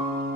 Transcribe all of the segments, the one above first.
về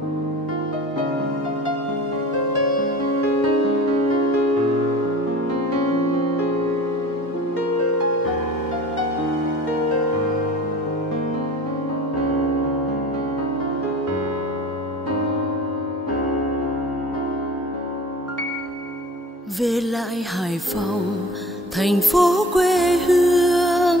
Tại hải phòng, thành phố quê hương.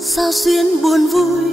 Sao xuyên buồn vui,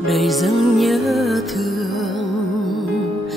đầy dâng nhớ thương.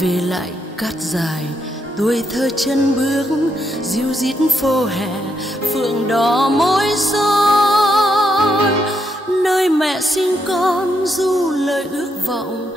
Về lại cát dài, tuổi thơ chân bước diêu dít phố hè, phượng đỏ môi son. Nơi mẹ sinh con, du lời ước vọng,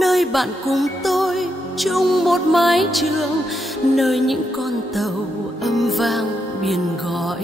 nơi bạn cùng tôi chung một mái trường, nơi những con tàu âm vang biển gọi,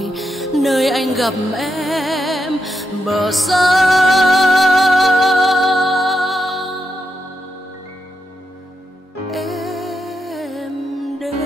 nơi anh gặp em bờ sông. Em đến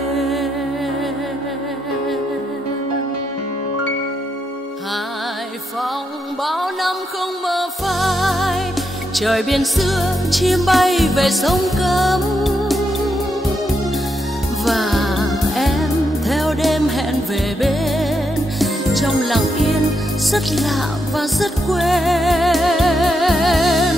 hải phòng bao năm không mơ phai, trời biển xưa chim bay về sông cấm. Hẹn về bên. Trong lặng yên, rất lạ và rất quen.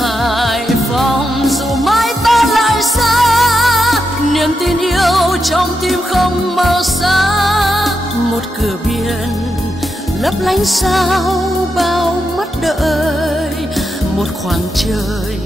Hải phòng dù mãi ta lại xa, niềm tin yêu trong tim không màu xa. Một cửa biển lấp lánh sao bao mắt đợi. Một khoảng trời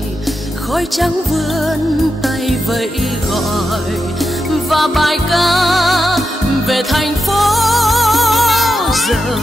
khói trắng vươn tay vẫy gọi. Và bài ca về thành phố. Giờ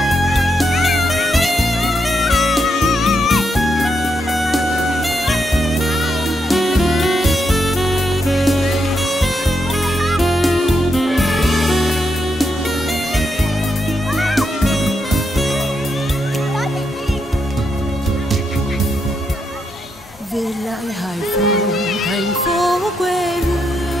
lại hải phòng, thành phố quê hương.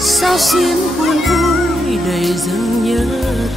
Sao xiêm buồn vui đầy dâng nhớ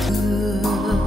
thương.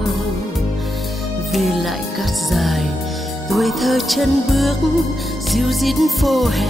Về lại cát dài, tuổi thơ chân bước, dịu dít phố hè,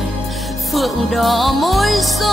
phượng đỏ môi son.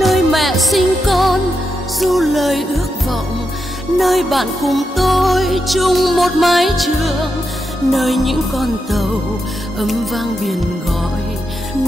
Nơi mẹ sinh con du lời ước vọng, nơi bạn cùng tôi chung một mái trường nơi những con tàu âm vang biển gọi,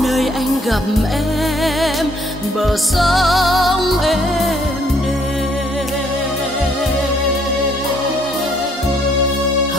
nơi anh gặp em, bờ sông em đêm.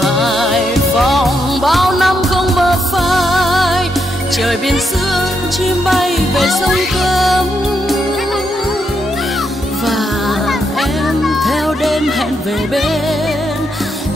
Hải phòng bao năm không mơ phai, trời biển xưa chim bay về sông cơ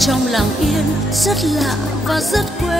trong làng yên rất lạ và rất quen.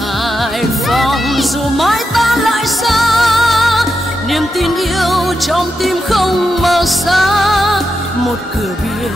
Hải phòng dù mãi ta lại xa, niềm tin yêu trong tim không mờ xa một cửa biển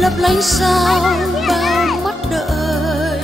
lấp lánh sao bao mắt đợi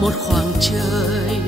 một khoảng trời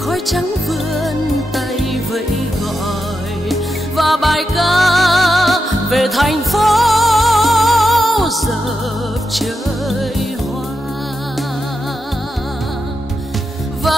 khói trắng vươn tay vẫy gọi. Và bài ca về thành phố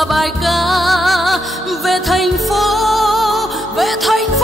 bài ca về thành phố về thành phố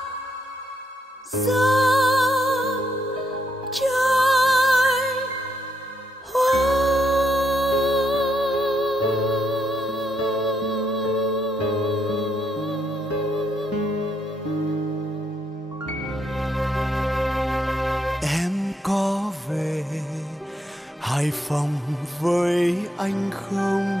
phòng với anh không?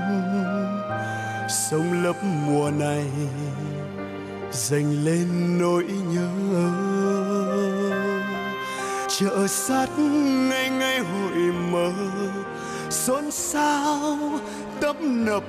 Sông lấp mùa này, dành lên nỗi nhớ. Chợ sắt ngày ngày hội mơ, xôn xao, tấp nập,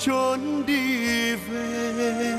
trốn đi về.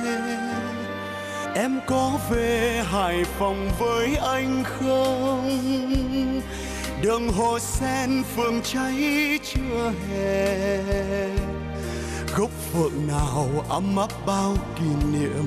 Em có về hải phòng với anh không? Đường hồ sen phường cháy chưa hè. Gốc phượng nào ấm áp bao kỷ niệm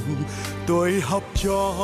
tuổi học trò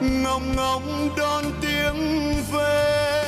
ngóng ngóng đón tiếng về.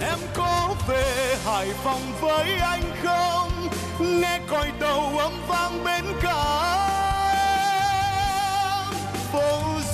Em có về hải phòng với anh không? Nghe coi tàu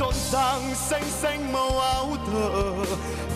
rộn ràng, xanh xanh màu áo thờ,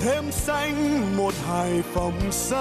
thêm xanh một hải phòng xanh.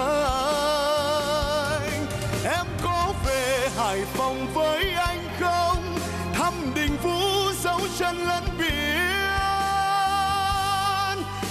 Em có về hải phòng với anh không? Thăm đình vũ dấu chân lẫn biển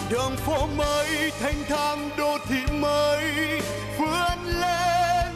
đường phố mới, thanh thang đô thị mới, vươn lên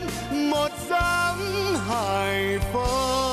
một dáng hải phòng.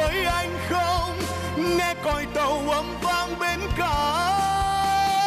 Với anh không? Nghe còi tàu ấm vang bên cảng.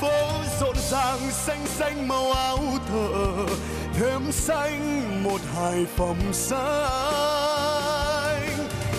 Phố rộn ràng, xanh xanh màu áo thờ thêm xanh một hải phòng xanh.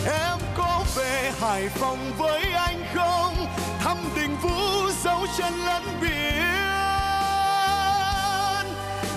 Em có về hải phòng với anh không? Thăm đình vũ dấu chân lẫn biển.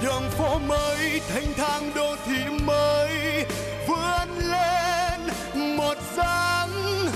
Đường phố mới, thanh thang đô thị mới một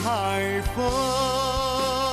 hải phòng.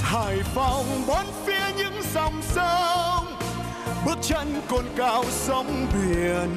Hải phòng bốn phía những dòng sông, bước chân cồn cao sóng biển.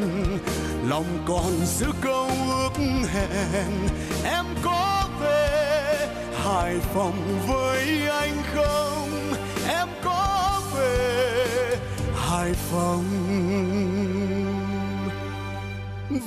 Lòng còn giữ câu ước hẹn, em có về hải phòng với anh không? Em có về hải phòng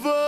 với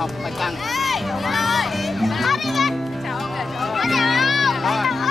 học Bạch Đằng. Ê, đi rồi đi kìa Chào ông kìa, chào ông. Chào ông